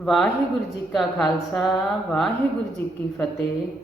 ਵਾਹਿਗੁਰੂ ਜੀ ਕਾ ਖਾਲਸਾ, ਵਾਹਿਗੁਰੂ ਜੀ ਕੀ ਫਤਿਹ।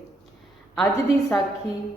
ਅੱਜ ਦੀ ਸਾਖੀ,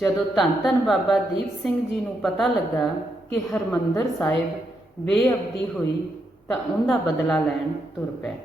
ਜਦੋਂ ਧੰਨ ਧੰਨ ਬਾਬਾ ਦੀਪ ਸਿੰਘ ਜੀ ਨੂੰ ਪਤਾ ਲੱਗਾ ਕਿ ਹਰਮੰਦਰ ਸਾਹਿਬ ਬੇਅਬਦੀ ਹੋਈ, ਤਾਂ ਉਹਦਾ ਬਦਲਾ ਲੈਣ ਤੁਰ ਪਏ।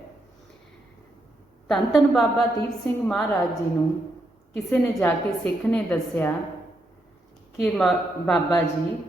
ਧੰਨ ਧੰਨ ਬਾਬਾ ਦੀਪ ਸਿੰਘ ਮਹਾਰਾਜ ਜੀ ਨੂੰ ਕਿਸੇ ਨੇ ਜਾ ਕੇ ਸਿੱਖ ਨੇ ਦੱਸਿਆ ਕਿ ਮਾ- ਬਾਬਾ ਜੀ,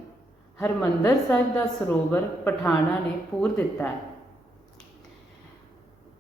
ਹਰਮੰਦਰ ਸਾਹਿਬ ਦਾ ਸਰੋਵਰ ਪਠਾਣਾ ਨੇ ਪੂਰ ਦਿੱਤਾ ਹੈ।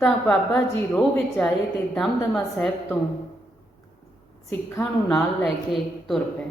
ਤਾਂ ਬਾਬਾ ਜੀ ਰੋਹ ਵਿੱਚ ਆਏ ਤੇ ਦਮਦਮਾ ਸਾਹਿਬ ਤੋਂ ਸਿੱਖਾਂ ਨੂੰ ਨਾਲ ਲੈ ਕੇ ਤੁਰ ਪਏ।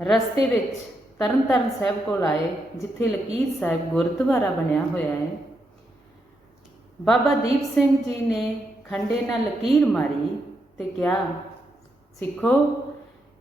ਰਸਤੇ ਵਿੱਚ ਤਰਨਤਾਰਨ ਸਾਹਿਬ ਕੋਲ ਆਏ, ਜਿੱਥੇ ਲਕੀਰ ਸਾਹਿਬ ਗੁਰਦੁਆਰਾ ਬਣਿਆ ਹੋਇਆ ਹੈ। ਬਾਬਾ ਦੀਪ ਸਿੰਘ ਜੀ ਨੇ ਖੰਡੇ ਨਾਲ ਲਕੀਰ ਮਾਰੀ ਤੇ ਕਿਹਾ, ਸਿੱਖੋ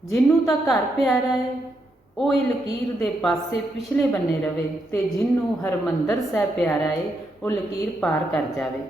ਜਿਹਨੂੰ ਤਾਂ ਘਰ ਪਿਆਰਾ ਹੈ ਉਹ ਇਹ ਲਕੀਰ ਦੇ ਪਾਸੇ ਪਿਛਲੇ ਬੰਨੇ ਰਵੇ ਤੇ ਜਿਹਨੂੰ ਹਰਮੰਦਰ ਸਾਹਿਬ ਪਿਆਰਾ ਏ, ਉਹ ਲਕੀਰ ਪਾਰ ਕਰ ਜਾਵੇ।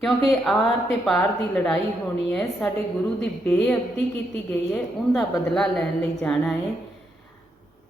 ਕਿਉਂਕਿ ਆਰ ਤੇ ਪਾਰ ਦੀ ਲੜਾਈ ਹੋਣੀ ਹੈ ਸਾਡੇ ਗੁਰੂ ਦੀ ਬੇਅਬਦੀ ਕੀਤੀ ਗਈ ਹੈ ਉਹਦਾ ਬਦਲਾ ਲੈਣ ਲਈ ਜਾਣਾ ਹੈ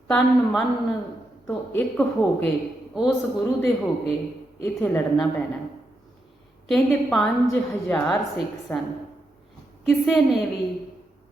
ਤਨ ਮਨ ਤੋਂ ਇੱਕ ਹੋ ਕੇ, ਉਸ ਗੁਰੂ ਦੇ ਹੋ ਕੇ ਇੱਥੇ ਲੜਨਾ ਪੈਣਾ ਹੈ। ਕਹਿੰਦੇ 5000 ਸਿੱਖ ਸਨ। ਕਿਸੇ ਨੇ ਵੀ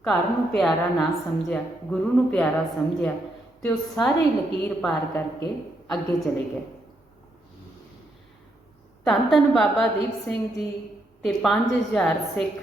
ਘਰ ਨੂੰ ਪਿਆਰਾ ਨਾ ਸਮਝਿਆ, ਗੁਰੂ ਨੂੰ ਪਿਆਰਾ ਸਮਝਿਆ ਤੇ ਉਹ ਸਾਰੇ ਲਕੀਰ ਪਾਰ ਕਰਕੇ ਅੱਗੇ ਚਲੇ ਗਏ। ਧੰਨ ਧੰਨ ਬਾਬਾ ਦੀਪ ਸਿੰਘ ਜੀ ਤੇ 5000 ਸਿੱਖ,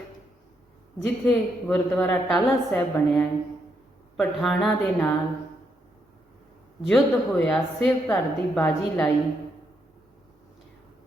ਜਿੱਥੇ ਗੁਰਦੁਆਰਾ ਟਾਲਾ ਸਾਹਿਬ ਬਣਿਆ ਹੈ, ਪਠਾਣਾ ਦੇ ਨਾਲ ਯੁੱਧ ਹੋਇਆ ਸਿਰ ਧਰ ਦੀ ਬਾਜੀ ਲਾਈ।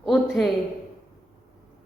ਉਥੇ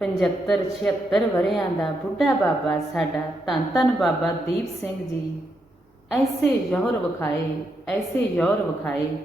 75 76 ਵਰਿਆਂ ਦਾ ਬੁੱਢਾ ਬਾਬਾ ਸਾਡਾ ਧੰਨ ਧੰਨ ਬਾਬਾ ਦੀਪ ਸਿੰਘ ਜੀ। ਐਸੇ ਜ਼ੋਹਰ ਵਿਖਾਏ, ਐਸੇ ਜ਼ੋਹਰ ਵਿਖਾਏ।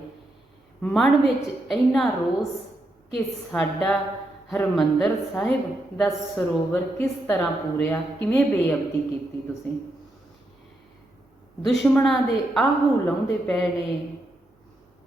ਮਨ ਵਿੱਚ ਇੰਨਾ ਰੋਸ ਕਿ ਸਾਡਾ ਹਰਮੰਦਰ ਸਾਹਿਬ ਦਾ ਸਰੋਵਰ ਕਿਸ ਤਰ੍ਹਾਂ ਪੂਰਿਆ, ਕਿਵੇਂ ਬੇਅਬਦੀ ਕੀਤੀ ਤੁਸੀਂ? ਦੁਸ਼ਮਣਾਂ ਦੇ ਆਹੂ ਲਾਉਂਦੇ ਪਏ ਨੇ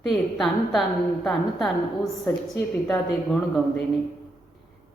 ਤੇ ਧੰਨ ਧੰਨ ਧੰਨ ਧੰਨ ਉਸ ਸੱਚੇ ਪਿਤਾ ਦੇ ਗੁਣ ਗਾਉਂਦੇ ਨੇ।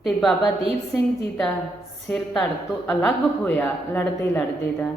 ਤੇ ਬਾਬਾ ਦੀਪ ਸਿੰਘ ਜੀ ਦਾ ਸਿਰ ਧੜ ਤੋਂ ਅਲੱਗ ਹੋਇਆ ਲੜਦੇ ਲੜਦੇ ਦਾ।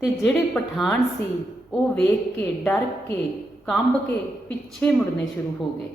ਤੇ ਜਿਹੜੇ ਪਠਾਨ ਸੀ, ਉਹ ਵੇਖ ਕੇ, ਡਰ ਕੇ, ਕੰਬ ਕੇ ਪਿੱਛੇ ਮੁੜਨੇ ਸ਼ੁਰੂ ਹੋ ਗਏ।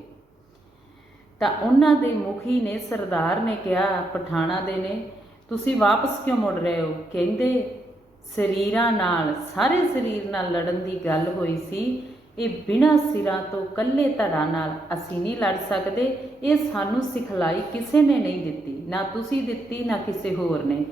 ਤਾਂ ਉਹਨਾਂ ਦੇ ਮੁਖੀ ਨੇ, ਸਰਦਾਰ ਨੇ ਕਿਹਾ ਪਠਾਣਾ ਦੇ ਨੇ, ਤੁਸੀਂ ਵਾਪਸ ਕਿਉਂ ਮੁੜ ਰਹੇ ਹੋ? ਕਹਿੰਦੇ, ਸਰੀਰਾਂ ਨਾਲ, ਸਾਰੇ ਸਰੀਰ ਨਾਲ ਲੜਨ ਦੀ ਗੱਲ ਹੋਈ ਸੀ ਇਹ ਬਿਨਾਂ ਸਿਰਾਂ ਤੋਂ ਕੱਲੇ ਧੜਾ ਨਾਲ ਅਸੀਂ ਨਹੀਂ ਲੜ ਸਕਦੇ, ਇਹ ਸਾਨੂੰ ਸਿਖਲਾਈ ਕਿਸੇ ਨੇ ਨਹੀਂ ਦਿੱਤੀ, ਨਾ ਤੁਸੀਂ ਦਿੱਤੀ, ਨਾ ਕਿਸੇ ਹੋਰ ਨੇ।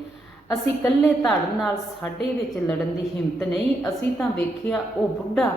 ਅਸੀਂ ਕੱਲੇ ਧੜ ਨਾਲ ਸਾਡੇ ਵਿੱਚ ਲੜਨ ਦੀ ਹਿੰਮਤ ਨਹੀਂ, ਅਸੀਂ ਤਾਂ ਵੇਖਿਆ ਉਹ ਬੁੱਢਾ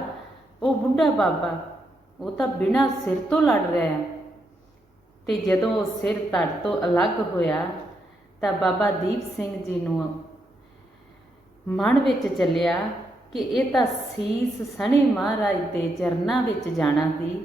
ਉਹ ਬੁੱਢਾ ਬਾਬਾ, ਉਹ ਤਾਂ ਬਿਨਾਂ ਸਿਰ ਤੋਂ ਲੜ ਰਿਹਾ ਹੈ। ਤੇ ਜਦੋਂ ਉਹ ਸਿਰ ਧੜ ਤੋਂ ਅਲੱਗ ਹੋਇਆ, ਤਾਂ ਬਾਬਾ ਦੀਪ ਸਿੰਘ ਜੀ ਨੂੰ ਮਨ ਵਿੱਚ ਚੱਲਿਆ ਕਿ ਇਹ ਤਾਂ ਸੀਸ ਸਣੇ ਮਹਾਰਾਜ ਦੇ ਚਰਨਾਂ ਵਿੱਚ ਜਾਣਾ ਸੀ।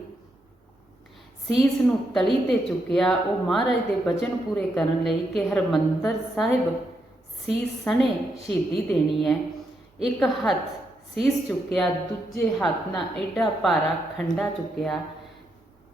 ਸੀਸ ਨੂੰ ਤਲੀ ਤੇ ਚੁੱਕਿਆ, ਉਹ ਮਹਾਰਾਜ ਦੇ ਬਚਨ ਪੂਰੇ ਕਰਨ ਲਈ ਕਿ ਹਰਮੰਦਰ ਸਾਹਿਬ ਸੀਸ ਸਣੇ ਸ਼ਹੀਦੀ ਦੇਣੀ ਹੈ। ਇੱਕ ਹੱਥ ਸੀਸ ਚੁੱਕਿਆ, ਦੂਜੇ ਹੱਥ ਨਾਲ ਐਡਾ ਭਾਰਾ ਖੰਡਾ ਚੁੱਕਿਆ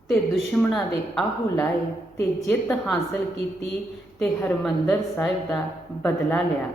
ਤੇ ਦੁਸ਼ਮਣਾਂ ਦੇ ਆਹੂ ਲਾਏ ਤੇ ਜਿੱਤ ਹਾਸਲ ਕੀਤੀ ਤੇ ਹਰਮੰਦਰ ਸਾਹਿਬ ਦਾ ਬਦਲਾ ਲਿਆ।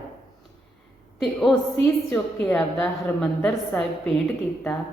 ਤੇ ਉਹ ਸੀਸ ਚੁੱਕ ਕੇ ਆਪਦਾ ਹਰਮੰਦਰ ਸਾਹਿਬ ਭੇਂਟ ਕੀਤਾ,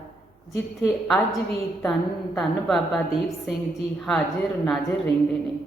ਜਿੱਥੇ ਅੱਜ ਵੀ ਧੰਨ ਧੰਨ ਬਾਬਾ ਦੀਪ ਸਿੰਘ ਜੀ ਹਾਜ਼ਰ ਨਾਜ਼ਰ ਰਹਿੰਦੇ ਨੇ।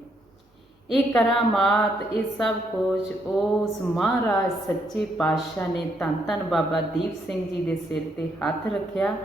ਇਹ ਕਰਾਮਾਤ, ਇਹ ਸਭ ਕੁਝ ਉਸ ਮਹਾਰਾਜ ਸੱਚੇ ਪਾਤਸ਼ਾਹ ਨੇ ਧੰਨ ਧੰਨ ਬਾਬਾ ਦੀਪ ਸਿੰਘ ਜੀ ਦੇ ਸਿਰ ਤੇ ਹੱਥ ਰੱਖਿਆ,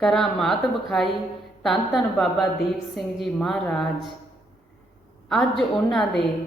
ਕਰਾਮਾਤ ਵਿਖਾਈ, ਧੰਨ ਧੰਨ ਬਾਬਾ ਦੀਪ ਸਿੰਘ ਜੀ ਮਹਾਰਾਜ, ਅੱਜ ਉਹਨਾਂ ਦੇ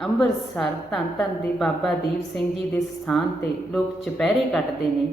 ਅੰਮ੍ਰਿਤਸਰ ਧੰਨ ਧੰਨ ਦੇ ਬਾਬਾ ਦੀਪ ਸਿੰਘ ਜੀ ਦੇ ਸਥਾਨ ਤੇ ਲੋਕ ਚੁਪਹਿਰੇ ਕੱਟਦੇ ਨੇ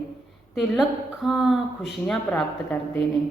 ਤੇ ਲੱਖਾਂ ਖੁਸ਼ੀਆਂ ਪ੍ਰਾਪਤ ਕਰਦੇ ਨੇ।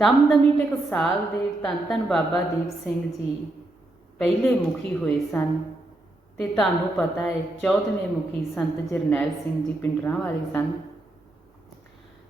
ਦਮਦਮੀ ਟਕਸਾਲ ਦੇ ਧੰਨ ਧੰਨ ਬਾਬਾ ਦੀਪ ਸਿੰਘ ਜੀ ਪਹਿਲੇ ਮੁਖੀ ਹੋਏ ਸਨ ਤੇ ਤੁਹਾਨੂੰ ਪਤਾ ਹੈ 14ਵੇਂ ਮੁਖੀ ਸੰਤ ਜਰਨੈਲ ਸਿੰਘ ਜੀ ਪਿੰਡਰਾਂ ਵਾਲੇ ਸਨ।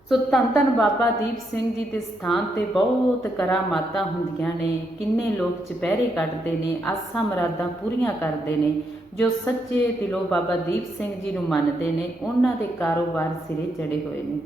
ਸੋ ਧੰਨ ਧੰਨ ਬਾਬਾ ਦੀਪ ਸਿੰਘ ਜੀ ਦੇ ਸਥਾਨ ਤੇ ਬਹੁਤ ਕਰਾਮਾਤਾਂ ਹੁੰਦੀਆਂ ਨੇ, ਕਿੰਨੇ ਲੋਕ ਚਪਹਿਰੇ ਕੱਢਦੇ ਨੇ, ਆਸਾਂ ਮਰਾਦਾਂ ਪੂਰੀਆਂ ਕਰਦੇ ਨੇ, ਜੋ ਸੱਚੇ ਦਿਲੋਂ ਬਾਬਾ ਦੀਪ ਸਿੰਘ ਜੀ ਨੂੰ ਮੰਨਦੇ ਨੇ, ਉਹਨਾਂ ਦੇ ਕਾਰੋਬਾਰ ਸਿਰੇ ਚੜੇ ਹੋਏ ਨੇ।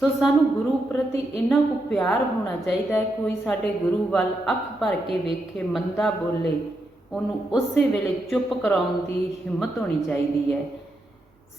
ਸੋ ਸਾਨੂੰ ਗੁਰੂ ਪ੍ਰਤੀ ਇੰਨਾ ਕੁ ਪਿਆਰ ਹੋਣਾ ਚਾਹੀਦਾ ਹੈ, ਕੋਈ ਸਾਡੇ ਗੁਰੂ ਵੱਲ ਅੱਖ ਭਰ ਕੇ ਵੇਖੇ, ਮੰਦਾ ਬੋਲੇ, ਉਹਨੂੰ ਉਸੇ ਵੇਲੇ ਚੁੱਪ ਕਰਾਉਣ ਦੀ ਹਿੰਮਤ ਹੋਣੀ ਚਾਹੀਦੀ ਹੈ।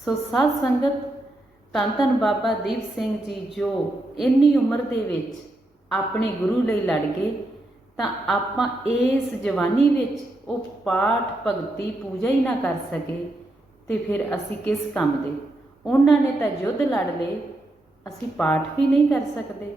ਸੋ ਸਾਧ ਸੰਗਤ ਧੰਨ ਧੰਨ ਬਾਬਾ ਦੀਪ ਸਿੰਘ ਜੀ ਜੋ ਇੰਨੀ ਉਮਰ ਦੇ ਵਿੱਚ ਆਪਣੇ ਗੁਰੂ ਲਈ ਲੜ ਗਏ, ਤਾਂ ਆਪਾਂ ਇਸ ਜਵਾਨੀ ਵਿੱਚ ਉਹ ਪਾਠ ਭਗਤੀ ਪੂਜਾ ਹੀ ਨਾ ਕਰ ਸਕੇ, ਤੇ ਫਿਰ ਅਸੀਂ ਕਿਸ ਕੰਮ ਦੇ? ਉਹਨਾਂ ਨੇ ਤਾਂ ਯੁੱਧ ਲੜ ਲਏ, ਅਸੀਂ ਪਾਠ ਵੀ ਨਹੀਂ ਕਰ ਸਕਦੇ।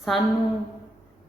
ਸਾਨੂੰ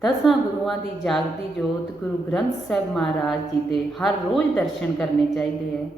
ਦਸਾਂ ਗੁਰੂਆਂ ਦੀ ਜਾਗਦੀ ਜੋਤ ਗੁਰੂ ਗ੍ਰੰਥ ਸਾਹਿਬ ਮਹਾਰਾਜ ਜੀ ਦੇ ਹਰ ਰੋਜ਼ ਦਰਸ਼ਨ ਕਰਨੇ ਚਾਹੀਦੇ ਹੈ,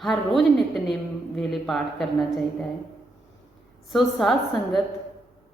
ਹਰ ਰੋਜ਼ ਨਿਤਨੇਮ ਵੇਲੇ ਪਾਠ ਕਰਨਾ ਚਾਹੀਦਾ ਹੈ। ਸੋ ਸਾਧ ਸੰਗਤ,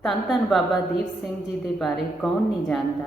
ਧੰਨ ਧੰਨ ਬਾਬਾ ਦੀਪ ਸਿੰਘ ਜੀ ਦੇ ਬਾਰੇ ਕੌਣ ਨਹੀਂ ਜਾਣਦਾ?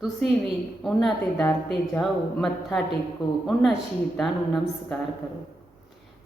ਤੁਸੀਂ ਵੀ ਉਹਨਾਂ ਦੇ ਦਰ ਤੇ ਜਾਓ, ਮੱਥਾ ਟੇਕੋ, ਉਹਨਾਂ ਸ਼ਹੀਦਾਂ ਨੂੰ ਨਮਸਕਾਰ ਕਰੋ।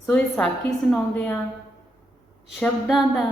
ਸੋ ਇਹ ਸਾਖੀ ਸੁਣਾਉਂਦੇ ਆ ਸ਼ਬਦਾਂ ਦਾ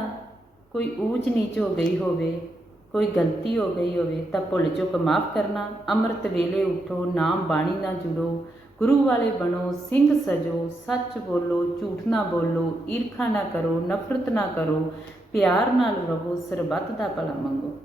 ਕੋਈ ਊਚ ਨੀਚ ਹੋ ਗਈ ਹੋਵੇ, ਕੋਈ ਗਲਤੀ ਹੋ ਗਈ ਹੋਵੇ, ਤਾਂ ਭੁੱਲ ਚੁੱਕ ਮਾਫ ਕਰਨਾ, ਅੰਮ੍ਰਿਤ ਵੇਲੇ ਉਠੋ, ਨਾਮ ਬਾਣੀ ਨਾਲ ਜੁੜੋ ਗੁਰੂ ਵਾਲੇ ਬਣੋ, ਸਿੰਘ ਸਜੋ, ਸੱਚ ਬੋਲੋ, ਝੂਠ ਨਾ ਬੋਲੋ, ਈਰਖਾ ਨਾ ਕਰੋ, ਨਫ਼ਰਤ ਨਾ ਕਰੋ, ਪਿਆਰ ਨਾਲ ਰਹੋ, ਸਰਬੱਤ ਦਾ ਭਲਾ ਮੰਗੋ।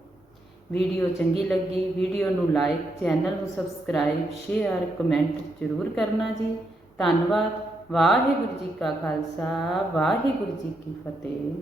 ਵੀਡੀਓ ਚੰਗੀ ਲੱਗੀ, ਵੀਡੀਓ ਨੂੰ ਲਾਈਕ, ਚੈਨਲ ਨੂੰ ਸਬਸਕ੍ਰਾਈਬ, ਸ਼ੇਅਰ, ਕਮੈਂਟ ਜ਼ਰੂਰ ਕਰਨਾ ਜੀ। ਧੰਨਵਾਦ। ਵਾਹਿਗੁਰੂ ਜੀ ਕਾ ਖਾਲਸਾ, ਵਾਹਿਗੁਰੂ ਜੀ ਕੀ ਫਤਿਹ।